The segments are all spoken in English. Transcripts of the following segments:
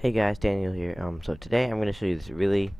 Hey guys, Daniel here. Um, so today I'm going to show you this really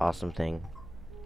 awesome thing.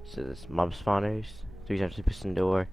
So this mob spawners, three times piston door,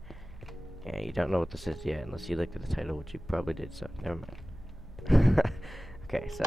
and you don't know what this is yet unless you looked at the title, which you probably did. So never mind. okay, so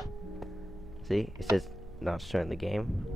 see, it says not showing the game.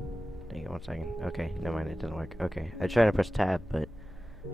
Hang on one second. Okay, never mind, it doesn't work. Okay, I tried to press tab, but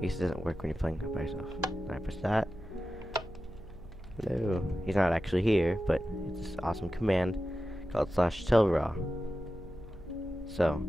it doesn't work when you're playing by yourself. Then I press that. Hello. He's not actually here, but it's this awesome command called slash tellraw. So,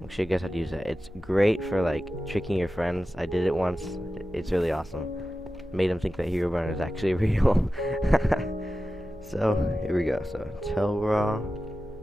I'll show you guys how to use that. It's great for like tricking your friends. I did it once. It's really awesome. Made them think that Herobrine is actually real. so here we go. So tellraw.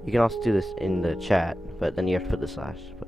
You can also do this in the chat, but then you have to put the slash. But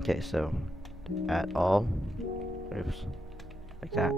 okay, so at all. Oops, like that.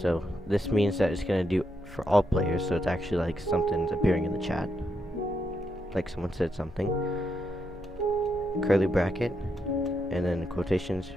So this means that it's gonna do for all players, so it's actually like something's appearing in the chat. Like someone said something. Curly bracket, and then quotations,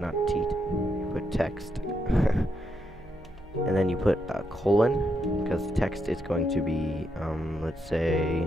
not teat, you put text. and then you put a colon, because the text is going to be, um, let's say,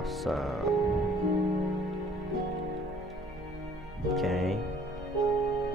awesome. Okay.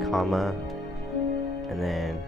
Comma. And then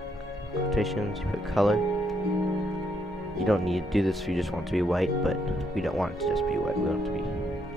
quotations, you put color. You don't need to do this if you just want it to be white, but we don't want it to just be white. We want it to be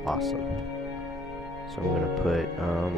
awesome. So I'm to put um,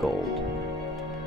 gold.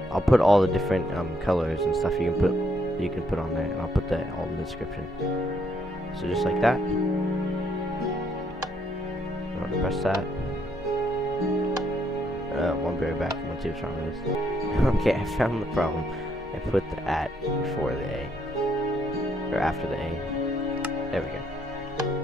I'll put all the different um, colors and stuff you can put you can put on there, and I'll put that all in the description. So just like that. Press that. Uh, back. Gonna see what's wrong with this. okay, I found the problem. I put the at before the A. Or after the A. There we go.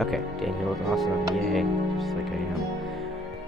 Okay, Daniel is awesome. Yay. Just like I am.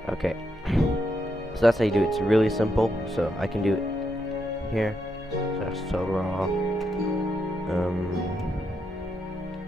Okay. so that's how you do it. It's really simple. So I can do it here. So that's so raw. Um,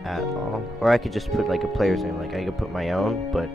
at all. Or I could just put like a player's name. Like I could put my own, but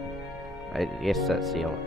I guess that's the only,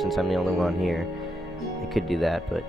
since I'm the only one here, I could do that, but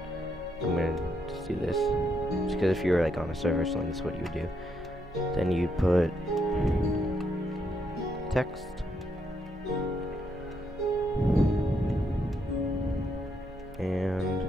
I'm gonna just do this. Just because if you were like on a server something, that's what you would do. Then you'd put text. And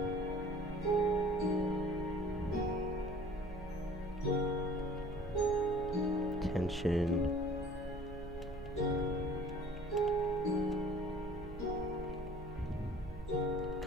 tension.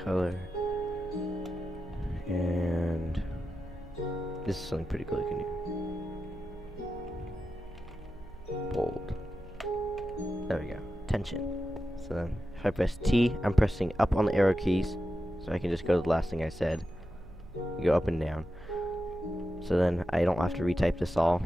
Color. And this is something pretty cool you can do. Bold. There we go. Tension. So then if I press T, I'm pressing up on the arrow keys. So I can just go to the last thing I said. Go up and down. So then I don't have to retype this all.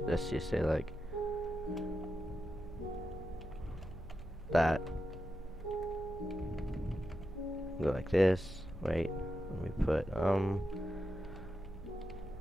Let's just say like that go like this. Wait, let me put um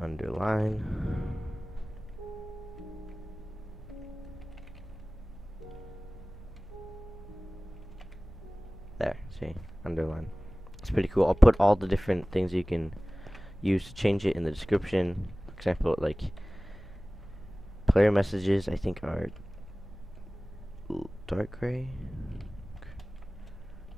underline. There, see, underline. It's pretty cool. I'll put all the different things you can use to change it in the description. For example, like player messages, I think are dark gray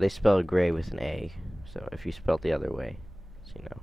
they spell gray with an A. So if you spell it the other way, so you know.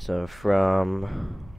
So from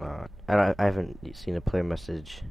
uh, I, I haven't seen a player message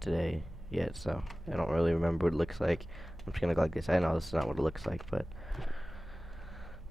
today yet, so I don't really remember what it looks like. I'm just gonna go like this. I know this is not what it looks like, but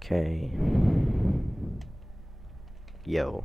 okay. Yo.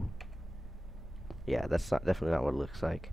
Yeah, that's not definitely not what it looks like.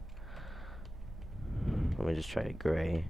Let me just try gray.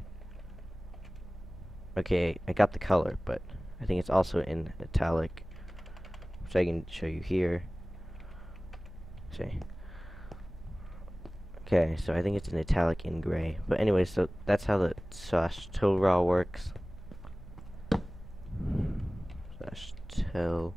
Okay, I got the color, but I think it's also in italic, which I can show you here. See. Okay, so I think it's in italic in gray. But anyway, so that's how the slash tellraw works. Slash till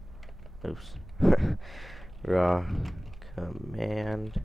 oops raw command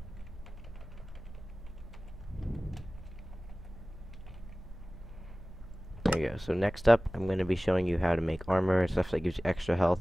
There you go. So next up, I'm going to be showing you how to make armor and stuff that gives you extra health.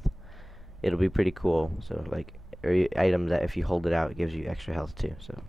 It'll be pretty cool. So like, or item that if you hold it out, it gives you extra health too. So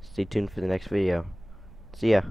stay tuned for the next video. See ya.